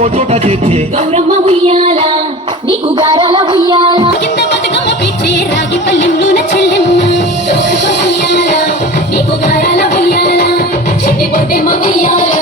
ముచ్చట తెచ్చి గౌరమ్మ ఉయ్యాల నీకు గారాల ఉయ్యాల. కింద బతుకమ్మ పిచ్చి రాగి పల్లెంలోన చెల్లెమ్మ. ఉయ్యాల నీకు గారాల ఉయ్యాల. చెట్టి బొడ్డెమ్మ ఉయ్యాల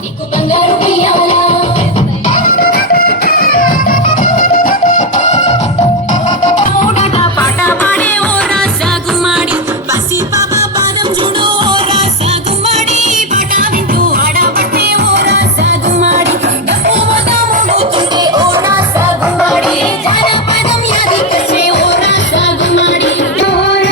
నీకు బంగారు ఉయ్యాల.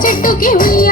proyecto que voy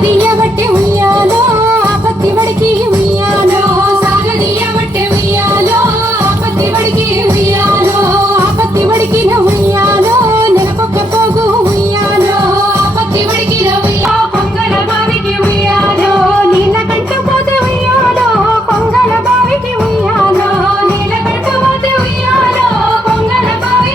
மதியவட்டை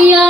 yeah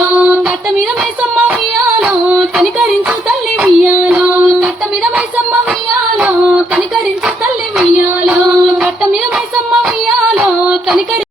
ఉయ్యాలో కట్ట మీద మైసమ్మ ఉయ్యాలో కనికరించు తల్లి ఉయ్యాలో కట్ట మీద మైసమ్మ ఉయ్యాలో కనికరించు తల్లి ఉయ్యాలో కట్ట మీద మైసమ్మ ఉయ్యాలో కనికరి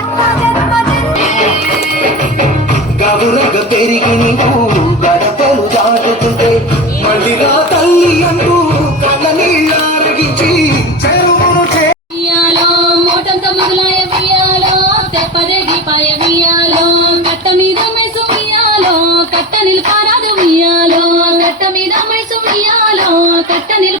கட்டனில் பாராது உய்யாலோ கட்டமிதமை சுமியாலோ கட்டனில்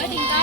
Thank you.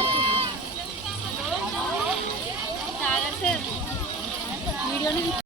Johnny.